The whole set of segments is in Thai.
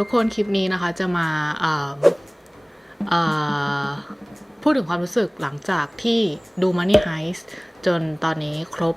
ทุกคนคลิปนี้นะคะจะมาพูดถึงความรู้สึกหลังจากที่ดู Money Heist จนตอนนี้ครบ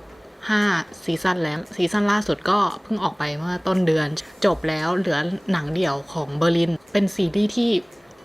5 ซีซั่นแล้ว ซีซั่นล่าสุดก็เพิ่งออกไปเมื่อต้นเดือน จบแล้วเหลือหนังเดี่ยวของเบอร์ลิน เป็นซีรีส์ที่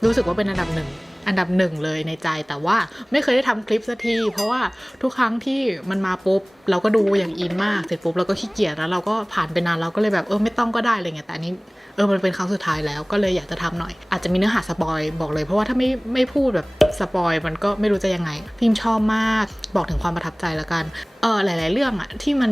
รู้สึกว่าเป็นอันดับหนึ่ง อันดับหนึ่งเลยในใจแต่ว่าไม่เคยได้ทำคลิปสักที เพราะว่าทุกครั้งที่มันมาปุ๊บเราก็ดูอย่างอินมากเสร็จปุ๊บเราก็ขี้เกียจแล้วเราก็ผ่านไปนานเราก็เลยแบบเออไม่ต้องก็ได้อะไรเงี้ยแต่อันนี้เออมันเป็นครั้งสุดท้ายแล้วก็เลยอยากจะทำหน่อย อาจจะมีเนื้อหาสปอยบอกเลย เพราะว่าถ้าไม่ไม่พูดแบบสปอยมันก็ไม่รู้จะยังไง พิมชอบมากบอกถึงความประทับใจแล้วกันเออหลาย ๆ เรื่องอะที่มัน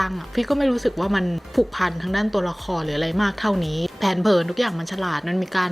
ดัง ๆอะพี่ก็ไม่รู้สึกว่ามันผูกพันทางด้านตัวละครหรืออะไรมากเท่านี้ แผนเผินทุกอย่างมันฉลาดมันมีการ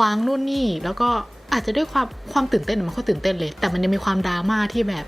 วางนู่นนี่แล้วก็ อาจจะด้วยความความตื่นเต้นมันก็ตื่นเต้นเลย แต่มันยังมีความดราม่าที่แบบ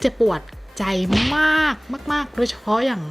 เจ็บปวดใจมากมากๆโดยเฉพาะอย่าง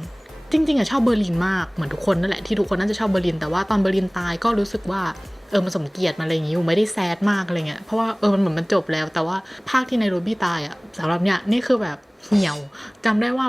จริงๆอะชอบเบอร์ลินมากเหมือนทุกคนนั่นแหละที่ทุกคนน่าจะชอบเบอร์ลินแต่ว่าตอนเบอร์ลินตายก็รู้สึกว่าเออมันสมเกียรติมาอะไรอย่างงี้อยู่ไม่ได้แซดมากอะไรเงี้ยเพราะว่าเออมันเหมือนมันจบแล้ว แต่ว่าภาคที่ไนโรบี้ตายอะสำหรับเนี่ยนี่คือแบบเหี่ยวจำได้ว่า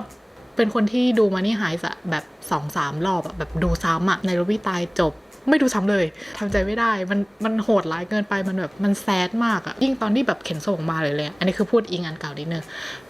เป็นคนที่ดูมานี่หายสะแบบสองสามรอบอะแบบดูซ้ำอะไนโรบี้ตายจบ ไม่ดูซ้ำเลยทำใจไม่ได้ มันมันโหดร้ายเกินไปมันแบบมันแซดมากอะยิ่งตอนที่แบบเข็นส่งมาเลยเลยอันนี้คือพูดอิงอันเก่านิดนึง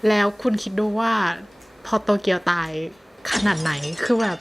แล้วคุณคิดดูว่าพอโตเกียวตายขนาดไหนคือแบบ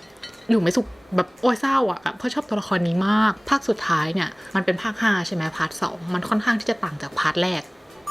อยู่ไม่สุขแบบโอ้ยเศร้าอะเพราะชอบตัวละครนี้มาก ภาคสุดท้ายเนี่ย มันเป็นภาค 5 ใช่ไหมพาร์ทสองมันค่อนข้างที่จะต่างจากพาร์ทแรก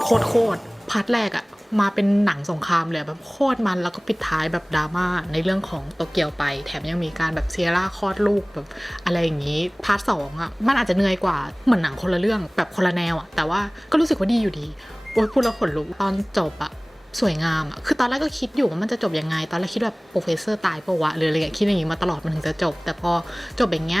โคตรโคตรพาร์ทแรกอะ มาเป็นหนังสงครามเลยแบบโคตรมันแล้วก็ปิดท้ายแบบดราม่าในเรื่องของโตเกียวไป แถมยังมีการแบบเซียร่าคลอดลูกแบบอะไรอย่างนี้พาร์ทสองอะมันอาจจะเหนื่อยกว่าเหมือนหนังคนละเรื่องแบบคนละแนวอะแต่ว่าก็รู้สึกว่าดีอยู่ดีโอ้ยพูดแล้วขนลุกตอนจบอะสวยงามอะคือตอนแรกก็คิดอยู่ว่ามันจะจบยังไง ตอนแรกคิดแบบโปรเฟสเซอร์ตายปะวะหรืออะไรเงี้ยคิดอย่างนี้มาตลอดมันถึงจะจบ แต่พอจบอย่างเงี้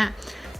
ย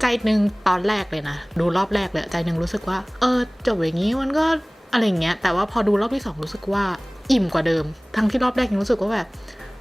ใจหนึ่งตอนแรกเลยนะ ดูรอบแรกเลยใจหนึ่งรู้สึกว่า เออ จบอย่างนี้มันก็ อะไรเงี้ย แต่ว่าพอดูรอบที่สองรู้สึกว่าอิ่มกว่าเดิม ทั้งที่รอบแรกยังรู้สึกว่าแบบ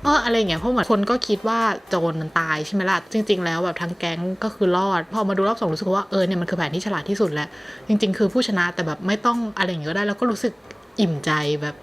เอออะไรเงี้ยเพราะเหมือนคนก็คิดว่าโจรมันตายใช่ไหมล่ะจริง ๆ แล้วแบบทั้งแก๊งก็คือรอด พอมาดูรอบสองรู้สึกว่าเออเนี่ยมันคือแผนที่ฉลาดที่สุดแล้ว จริง ๆ คือผู้ชนะแต่แบบไม่ต้องอะไรอย่างเงี้ยก็ได้แล้วก็รู้สึกอิ่มใจแบบ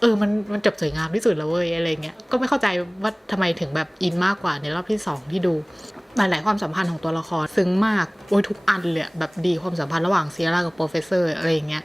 เออมันมันจบสวยงามที่สุดแล้วเว้ยอะไรเงี้ยก็ไม่เข้าใจว่าทำไมถึงแบบอินมากกว่าในรอบที่สองที่ดูหลาย ๆ ความสัมพันธ์ของตัวละครซึ้งมาก โอ้ยทุกอันเลยแบบดีความสัมพันธ์ระหว่างเซียร่ากับโปรเฟสเซอร์อะไรอย่างเงี้ย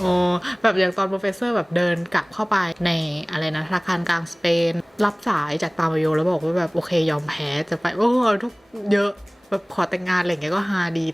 โอ้แบบอย่างตอนโปรเฟสเซอร์แบบเดินกลับเข้าไปในอะไรนะธนาคารกลางสเปน รับสายจากตามโยแล้วบอกว่าแบบโอเคยอมแพ้จะไปโอ้ทุกเยอะแบบขอแต่งงานอะไรเงี้ยก็ฮาดี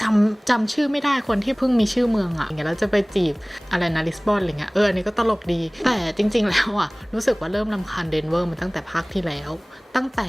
จำจำชื่อไม่ได้คนที่เพิ่งมีชื่อเมืองอะอย่างเงี้ยแล้วจะไปจีบอะไรนะลิสบอนอะไรเงี้ยเอออันนี้ก็ตลกดี แต่จริง ๆ แล้วอะรู้สึกว่าเริ่มลำคาญเดนเวอร์มาตั้งแต่ภาคที่แล้ว ตั้งแต่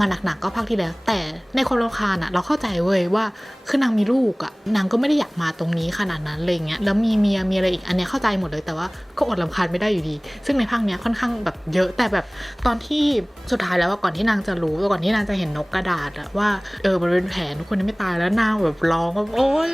มาหนักๆก็ภาคที่แล้ว แต่ในความรำคาญอะเราเข้าใจเว้ยว่าคือนางมีลูกอะนางก็ไม่ได้อยากมาตรงนี้ขนาดนั้นอะไรเงี้ยแล้วมีเมียมีอะไรอีกอันเนี้ยเข้าใจหมดเลยแต่ว่าก็อดรำคาญไม่ได้อยู่ดี ซึ่งในภาคเนี้ยค่อนข้างแบบเยอะแต่แบบตอนที่สุดท้ายแล้วก่อนที่นางจะรู้ก่อนที่นางจะเห็นนกกระดาษอะว่าเออมันเป็นแผนทุกคนไม่ตายแล้วนางแบบร้องว่าโอ๊ย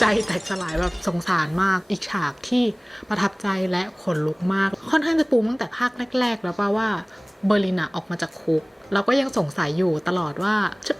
ใจแตกสลายแบบสงสารมากอีกฉากที่ประทับใจและขนลุกมาก ค่อนข้างจะปูตั้งแต่ภาคแรก ๆ แล้วป่าว่าเบอร์ลินอะออกมาจากคุก เราก็ยังสงสัยอยู่ตลอดว่า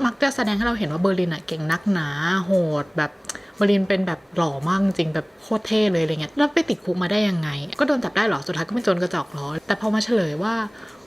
มักจะแสดงให้เราเห็นว่าเบอร์ลินอะเก่งนักหนาโหดแบบเบอร์ลินเป็นแบบหล่อมากจริงแบบโคตรเท่เลยอะไรเงี้ยแล้วไปติดคุกมาได้ยังไง ก็โดนจับได้เหรอสุดท้ายก็เป็นโจรกระจอกหรอแต่พอมาเฉลยว่า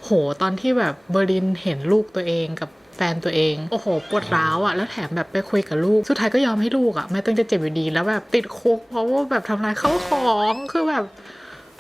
โหตอนที่แบบเบอร์ลินเห็นลูกตัวเองกับแฟนตัวเอง โอ้โห ปวดร้าวอะ่ะ แล้วแถมแบบไปคุยกับลูก สุดท้ายก็ยอมให้ลูกอะ่ะ ไม่ต้องจะเจ็บอยู่ดี แล้วแบบติดคุกเพราะว่าแบบทำลายข้าวของ คือแบบ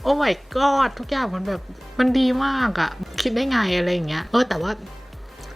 โอ้ my god ทุกอย่างมันแบบมันดีมากอะคิดได้ไงอะไรอย่างเงี้ยเออแต่ว่า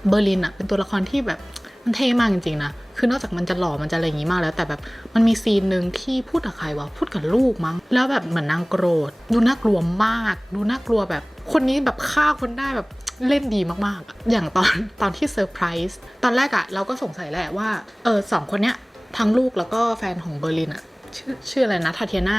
เบอร์ลินอะเป็นตัวละครที่แบบมันเท่มากจริงๆนะคือนอกจากมันจะหล่อมันจะอะไรอย่างงี้มากแล้ว แต่แบบมันมีซีนหนึ่งที่พูดกับใครวะพูดกับลูกมั้ง แล้วแบบเหมือนนางโกรธ ดูน่ากลัวมาก ดูน่ากลัวแบบ คนนี้แบบฆ่าคนได้แบบเล่นดีมากๆ อย่างตอนตอนที่เซอร์ไพรส์ตอนแรกอะเราก็สงสัยแหละว่าเออสองคนเนี้ยทั้งลูกแล้วก็แฟนของเบอร์ลินอะ ชื่อชื่ออะไรนะทาเทียนา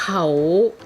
เขา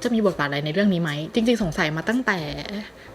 จะมีบทบาทอะไรในเรื่องนี้ไหม จริง ๆ สงสัยมาตั้งแต่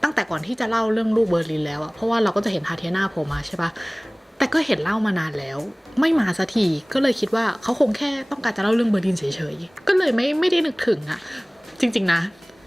ตั้งแต่ก่อนที่จะเล่าเรื่องลูกเบอร์ลินแล้วอะเพราะว่าเราก็จะเห็นทาเทียนาโผล่มาใช่ปะแต่ก็เห็นเล่ามานานแล้ว ไม่มาสักทีก็เลยคิดว่าเขาคงแค่ต้องการจะเล่าเรื่องเบอร์ลินเฉยๆก็เลยไม่ไม่ได้นึกถึงอะจริง ๆ นะ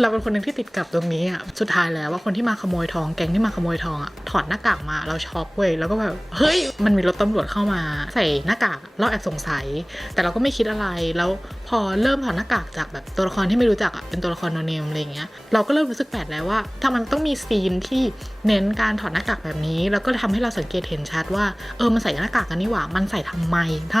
เราเป็นคนหนึ่งที่ติดกับตรงนี้อะ สุดท้ายแล้วว่าคนที่มาขโมยทอง แก๊งที่มาขโมยทองอะ ถอดหน้ากากมา เราช็อกเว้ย แล้วก็แบบ เฮ้ย มันมีรถตำรวจเข้ามา ใส่หน้ากาก เราแอบสงสัย แต่เราก็ไม่คิดอะไร แล้วพอเริ่มถอดหน้ากากจากแบบตัวละครที่ไม่รู้จักอะ เป็นตัวละครโนเนมอะไรเงี้ย เราก็เริ่มรู้สึกแปลกแล้วว่าทำไมมันต้องมีซีนที่เน้นการถอดหน้ากากแบบนี้ แล้วก็ทำให้เราสังเกตเห็นชัดว่า เออ มันใส่หน้ากากกันนี่หว่า มันใส่ทำไม ถ้า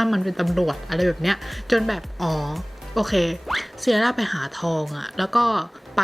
มันเป็นตำรวจอะไรแบบเนี้ย จนแบบ อ๋อ โอเคเซียร่าไปหาทองอะแล้วก็ไป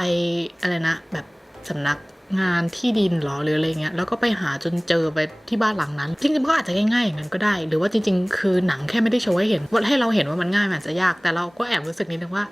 อะไรนะ แบบสำนักงานที่ดินหรอหรืออะไรเงี้ยแล้วก็ไปหาจนเจอไปที่บ้านหลังนั้นจริงๆก็อาจจะง่ายๆอย่างนั้นก็ได้ หรือว่าจริง ๆ คือหนังแค่ไม่ได้โชว์ให้เห็นว่าให้เราเห็นว่ามันง่ายมันอาจจะยากแต่เราก็แอบรู้สึกนิดนึงว่า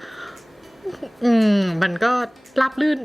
อืม มันก็ราบลื่น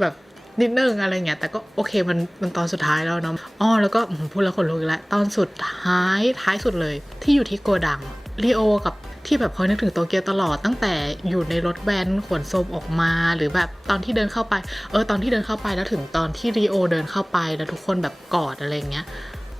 แบบนิดนึงอะไรเงี้ยแต่ก็โอเคมันมันตอนสุดท้ายแล้วเนาะอ๋อแล้วก็พูดแล้วขนลุกอีกแล้วตอนสุดท้ายท้ายสุดเลย ที่อยู่ที่โกดังลีโอกับ ที่แบบคอยนึกถึงโตเกียวตลอดตั้งแต่อยู่ในรถแวนขนโซมออกมา หรือแบบตอนที่เดินเข้าไป เออตอนที่เดินเข้าไปแล้วถึงตอนที่รีโอเดินเข้าไปแล้วทุกคนแบบกอดอะไรเงี้ย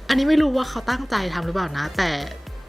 อันนี้ไม่รู้ว่าเขาตั้งใจทำหรือเปล่านะ แต่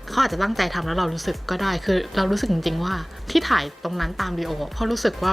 เขาอาจจะตั้งใจทำแล้วเรารู้สึกก็ได้คือ เรารู้สึกจริงๆว่าที่ถ่ายตรงนั้นตามรีโอเพราะรู้สึกว่า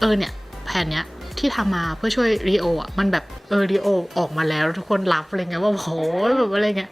เออเนี่ยแผนเนี้ยที่ทำมาเพื่อช่วยรีโออะมันแบบเออรีโอออกมาแล้วทุกคนรับอะไรเงี้ยว่าโหแบบอะไรเงี้ย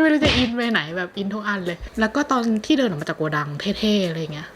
ไม่รู้จะอินไปไหนแบบอินทุกอันเลย แล้วก็ตอนที่เดินออกมาจากโกดังเท่ๆอะไรเงี้ย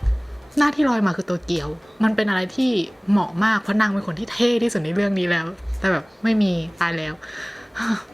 หน้าที่ลอยมาคือตัวเกียว มันเป็นอะไรที่เหมาะมากเพราะนางเป็นคนที่เท่ที่สุดในเรื่องนี้แล้ว แต่แบบไม่มีตายแล้ว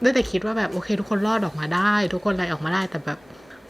ได้แต่คิดว่าแบบโอเค ทุกคนรอดออกมาได้ ทุกคนอะไรออกมาได้แต่แบบ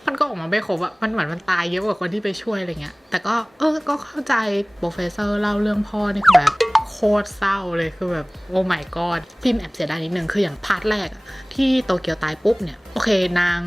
มันก็ออกมาไม่ครบอะมันเหมือนมันตายเยอะกว่าคนที่ไปช่วยอะไรเงี้ย แต่ก็เออ ก็เข้าใจโปรเฟสเซอร์เล่าเรื่องพ่อนี่แบบ โคตรเศร้าเลยคือแบบโอ้ my god พิมแอบเสียดายนิดนึงคืออย่างพาร์ทแรกที่โตเกียวตายปุ๊บเนี่ย โอเคนาง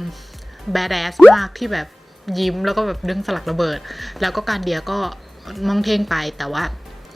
แบดแอสมากที่แบบยิ้มแล้วก็แบบดึงสลักระเบิด แล้วก็การเดียก็มองเท่งไปแต่ว่า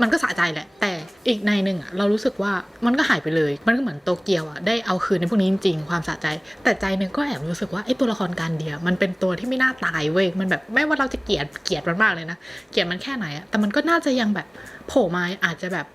มันก็สะใจแหละ แต่อีกในหนึ่งอะเรารู้สึกว่ามันก็หายไปเลย มันก็เหมือนโตเกียวอะได้เอาคืนในพวกนี้จริงๆ ความสะใจ แต่ใจหนึ่งก็แอบรู้สึกว่าไอ้ตัวละครการเดียมันเป็นตัวที่ไม่น่าตายเว้ย มันแบบไม่ว่าเราจะเกลียดเกลียดมันมากเลยนะ เกลียดมันแค่ไหนอะแต่มันก็น่าจะยังแบบโผล่มาอาจจะแบบ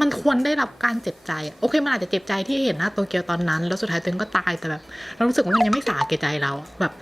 มันควรได้รับการเจ็บใจ โอเค มันอาจจะเจ็บใจที่เห็นหน้าโตเกียวตอนนั้น แล้วสุดท้ายตัวเองก็ตายแต่แบบ เรารู้สึกว่ามันยังไม่สาแก่ใจเราแบบ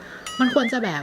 มันควรจะแบบ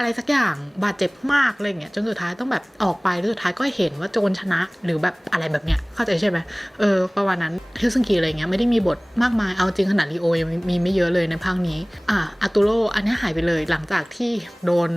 อะไรสักอย่างบาดเจ็บมากอะไรเงี้ยจนสุดท้ายต้องแบบออกไปแล้วสุดท้ายก็เห็นว่าโจรชนะหรือแบบอะไรแบบเนี้ยเข้าใจใช่ไหมเออประมาณนั้นเฮลซิงกิอะไรเงี้ยไม่ได้มีบทมากมายเอาจริงขนาดลีโอยังมีไม่เยอะเลยในภาคนี้อะอาตูโรอันนี้หายไปเลยหลังจากที่โดน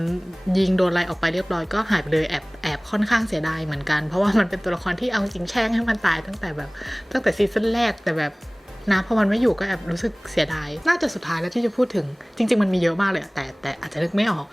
ยิงโดนอะไรออกไปเรียบร้อยก็หายไปเลยแอบแอบค่อนข้างเสียดายเหมือนกัน เพราะว่ามันเป็นตัวละครที่เอาจริงแช่งให้มันตายตั้งแต่แบบ ตั้งแต่ซีซั่นแรกแต่แบบนะพอมันไม่อยู่ก็แอบรู้สึกเสียดาย น่าจะสุดท้ายแล้วที่จะพูดถึง จริง ๆ มันมีเยอะมากเลยแต่แต่อาจจะนึกไม่ออก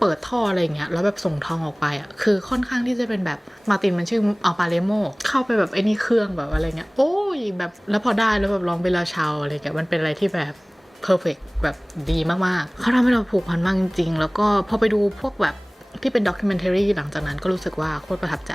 เปิดท่ออะไรอย่างเงี้ยแล้วแบบส่งทองออกไปอะคือค่อนข้างที่จะเป็นแบบมาตินมันชื่ออัลปาเลโมเข้าไปแบบไอ้นี่เครื่องแบบอะไรเงี้ยโอ้ยแบบแล้วพอได้แล้วแบบลองเวลาเชาอะไรเงี้ยมันเป็นอะไรที่แบบเพอร์เฟกแบบดีมากๆเขาทำให้เราผูกพันมากจริงๆ แล้วก็พอไปดูพวกแบบที่เป็นด็อกิเมนเท r รีหลังจากนั้นก็รู้สึกว่าโคตรประทับใจ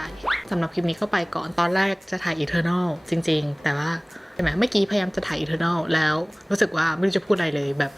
สำหรับคลิปนี้ก็ไปก่อนตอนแรกจะถ่าย Eternal จริง ๆ แต่ว่าใช่ไหมเมื่อกี้พยายามจะถ่าย Eternal แล้วรู้สึกว่าไม่รู้จะพูดอะไรเลยแบบ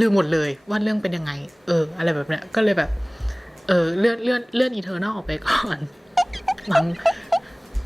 ลืมหมดเลยว่าเรื่องเป็นยังไง เออ อะไรแบบเนี้ยก็เลยแบบ เออเลื่อนเลื่อนเลื่อน Eternal ออกไปก่อนมั้ง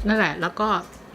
นั่นแหละ แล้วก็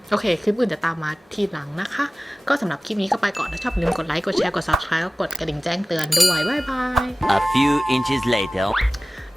โอเค คลิปอื่นจะตามมาทีหลังนะคะ ก็สำหรับคลิปนี้ก็ไปก่อน ถ้าชอบอย่าลืมกดไลค์ กดแชร์ กด subscribe ก็กดกระดิ่งแจ้งเตือนด้วย บ๊ายบาย A few inches later.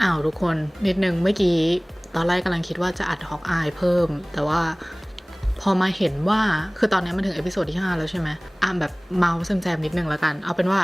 อ้าวทุกคนนิดนึงเมื่อกี้ ตอนแรกกำลังคิดว่าจะอัดฮอกอายเพิ่ม แต่ว่าพอมาเห็นว่าคือตอนนี้มันถึงเอพิโซดที่ 5 แล้วใช่ไหมอ่าแบบเมาส์แซมๆนิดนึงแล้วกัน เอาเป็นว่า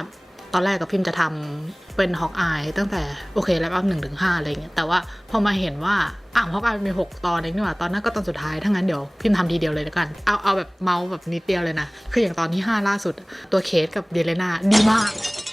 ตอนแรกกับพิมพ์จะทำเป็นฮอกอายตั้งแต่โอเคแล้วก็หนึ่งถึงห้าอะไรเงี้ยแต่ว่าพอมาเห็นว่าอ่าฮอกอายมี6ตอนเองนี่หว่าตอนนั้นก็ตอนสุดท้ายถ้างั้นเดี๋ยวพิมพ์ทำทีเดียวเลยแล้วกัน เอาเอาแบบเมาส์แบบนิดเดียวเลยนะ คืออย่างตอนที่5ล่าสุดตัวเคสกับเดเลนาดีมาก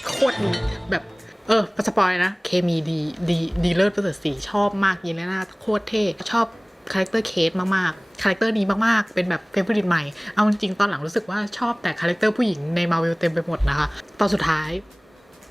โคตรดีแบบเออปสปอยนะ เคมีดีดีดีเลิศประเสริฐสีชอบมากเยเลนาโคตรเท่ชอบ คาแรคเตอร์เคสมากๆ คาแรคเตอร์นี้มากๆ เป็นแบบเฟเวอร์ริตใหม่ เอาจริงตอนหลังรู้สึกว่าชอบแต่คาแรคเตอร์ผู้หญิงในมาเวลเต็มไปหมดนะคะ ตอนสุดท้าย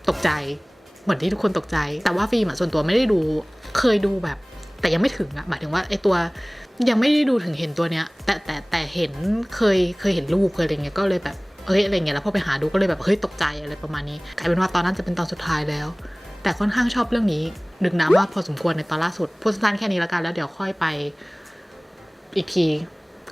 ตกใจ เหมือนที่ทุกคนตกใจ แต่ว่าฟิล์มอะส่วนตัวไม่ได้ดู เคยดูแบบ แต่ยังไม่ถึงอะหมายถึงว่าไอตัวยังไม่ได้ดูถึงเห็นตัวเนี้ย แต่แต่แต่เห็นเคยเคยเห็นรูปเคยอะไรเงี้ยก็เลยแบบเอ้ยอะไรเงี้ยแล้วพอไปหาดูก็เลยแบบเฮ้ยตกใจอะไรประมาณนี้กลายเป็นว่าตอนนั้นจะเป็นตอนสุดท้ายแล้ว แต่ค่อนข้างชอบเรื่องนี้ ดึกน้ำมากพอสมควรในตอนล่าสุดพูดสั้นๆแค่นี้แล้วกันแล้วเดี๋ยวค่อยไป อีกที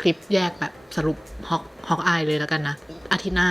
คลิปแยกแบบสรุปฮอกฮอกอายเลยแล้วกันนะอาทิตย์หน้า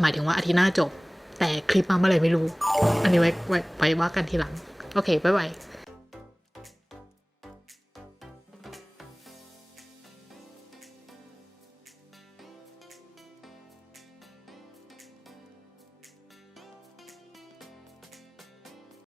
หมายถึงว่าอาทิตย์หน้าจบ แต่คลิปมาเมื่อไหร่ไม่รู้ อันนี้ไว้ไว้ไว้ว่ากันทีหลัง โอเคบ๊ายบาย